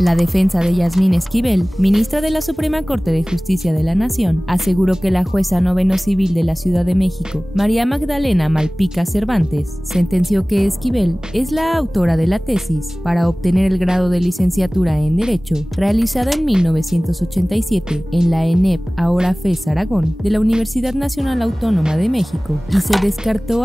La defensa de Yasmín Esquivel, ministra de la Suprema Corte de Justicia de la Nación, aseguró que la jueza noveno civil de la Ciudad de México, María Magdalena Malpica Cervantes, sentenció que Esquivel es la autora de la tesis para obtener el grado de licenciatura en Derecho realizada en 1987 en la ENEP, ahora FES Aragón, de la Universidad Nacional Autónoma de México, y se descartó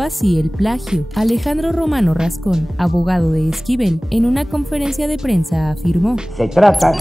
así el plagio. Alejandro Romano Rascón, abogado de Esquivel, en una conferencia de prensa afirmó se trata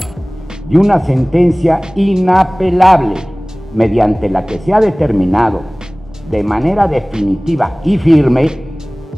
de una sentencia inapelable mediante la que se ha determinado de manera definitiva y firme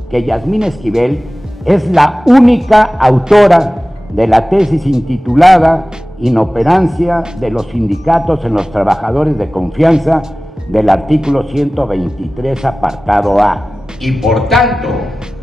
que Yasmín Esquivel es la única autora de la tesis intitulada Inoperancia de los sindicatos en los trabajadores de confianza del artículo 123 apartado A. Y por tanto,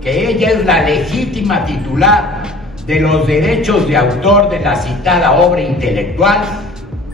que ella es la legítima titular de los derechos de autor de la citada obra intelectual,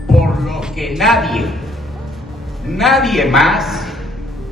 por lo que nadie, nadie más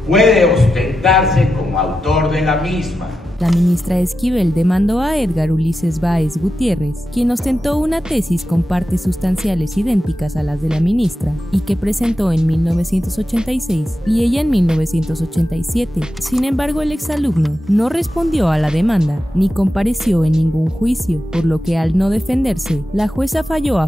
puede ostentarse como autor de la misma. La ministra Esquivel demandó a Edgar Ulises Báez Gutiérrez, quien ostentó una tesis con partes sustanciales idénticas a las de la ministra y que presentó en 1986 y ella en 1987. Sin embargo, el exalumno no respondió a la demanda ni compareció en ningún juicio, por lo que al no defenderse, la jueza falló a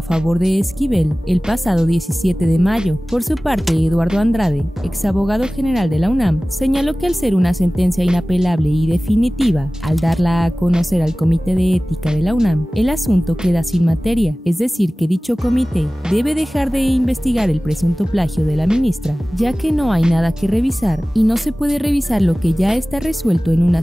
favor de Esquivel el pasado 17 de mayo. Por su parte, Eduardo Andrade, ex abogado general de la UNAM, señaló que al ser una sentencia inapelable y definitiva, al darla a conocer al Comité de Ética de la UNAM, el asunto queda sin materia, es decir, que dicho comité debe dejar de investigar el presunto plagio de la ministra, ya que no hay nada que revisar y no se puede revisar lo que ya está resuelto en una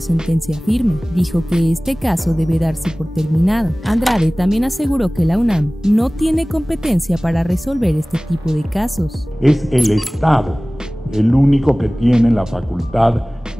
sentencia firme. Dijo que este caso debe darse por terminado. Andrade también aseguró que la UNAM no tiene competencia para resolver este tipo de casos. Es el Estado el único que tiene la facultad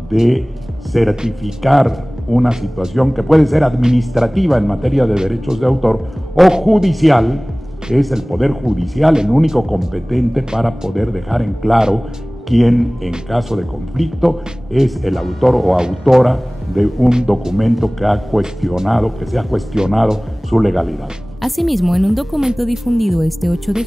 de certificar una situación que puede ser administrativa en materia de derechos de autor o judicial, es el Poder Judicial el único competente para poder dejar en claro quién en caso de conflicto es el autor o autora de un documento que ha cuestionado, que se ha cuestionado su legalidad. Asimismo, en un documento difundido este 8 de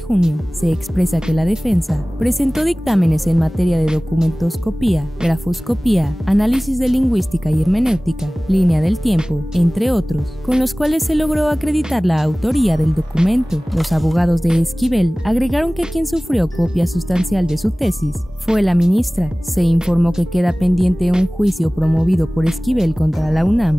junio, se expresa que la defensa presentó dictámenes en materia de documentoscopía, grafoscopía, análisis de lingüística y hermenéutica, línea del tiempo, entre otros, con los cuales se logró acreditar la autoría del documento. Los abogados de Esquivel agregaron que quien sufrió copia sustancial de su tesis fue la ministra. Se informó que queda pendiente un juicio promovido por Esquivel contra la UNAM,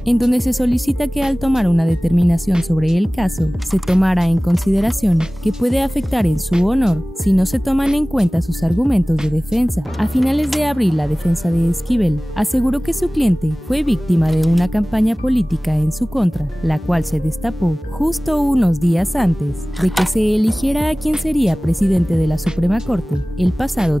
en donde se solicita que al tomar una determinación sobre el caso, se tomará en consideración que puede afectar en su honor si no se toman en cuenta sus argumentos de defensa. A finales de abril, la defensa de Esquivel aseguró que su cliente fue víctima de una campaña política en su contra, la cual se destapó justo unos días antes de que se eligiera a quien sería presidente de la Suprema Corte el pasado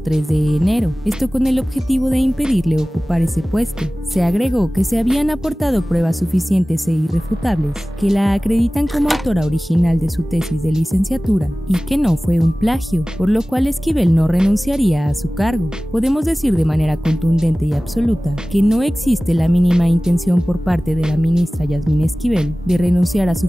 3 de enero, esto con el objetivo de impedirle ocupar ese puesto. Se agregó que se habían aportado pruebas suficientes e irrefutables que la acreditan como autora original de su tesis de licenciatura y que no fue un plagio, por lo cual Esquivel no renunciaría a su cargo. Podemos decir de manera contundente y absoluta que no existe la mínima intención por parte de la ministra Yasmín Esquivel de renunciar a su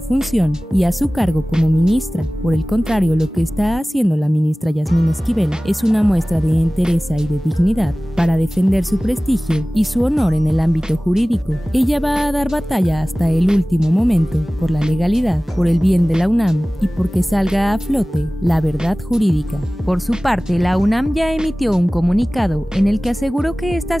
función y a su cargo como ministra. Por el contrario, lo que está haciendo la ministra Yasmín Esquivel es una muestra de entereza y de dignidad para defender su prestigio y su honor en el ámbito jurídico. Ella va a dar batalla hasta el último momento por la legalidad, por el bien de la UNAM y porque salga a flote la verdad jurídica. Por su parte, la UNAM ya emitió un comunicado en el que aseguró que esta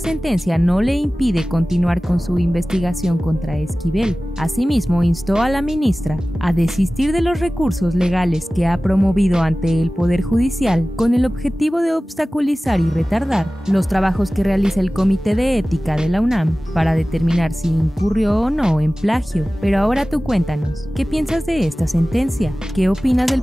sentencia no le impide continuar con su investigación contra Esquivel. Asimismo, instó a la ministra a desistir de los recursos legales que ha promovido ante el Poder Judicial con el objetivo de obstaculizar y retardar los trabajos que realiza el Comité de Ética de la UNAM para determinar si incurrió o no en plagio. Pero ahora tú cuéntanos, ¿qué piensas de esta sentencia. ¿Qué opinas del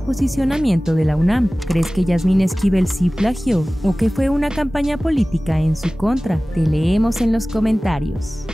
posicionamiento de la UNAM? ¿Crees que Yasmín Esquivel sí plagió o que fue una campaña política en su contra? Te leemos en los comentarios.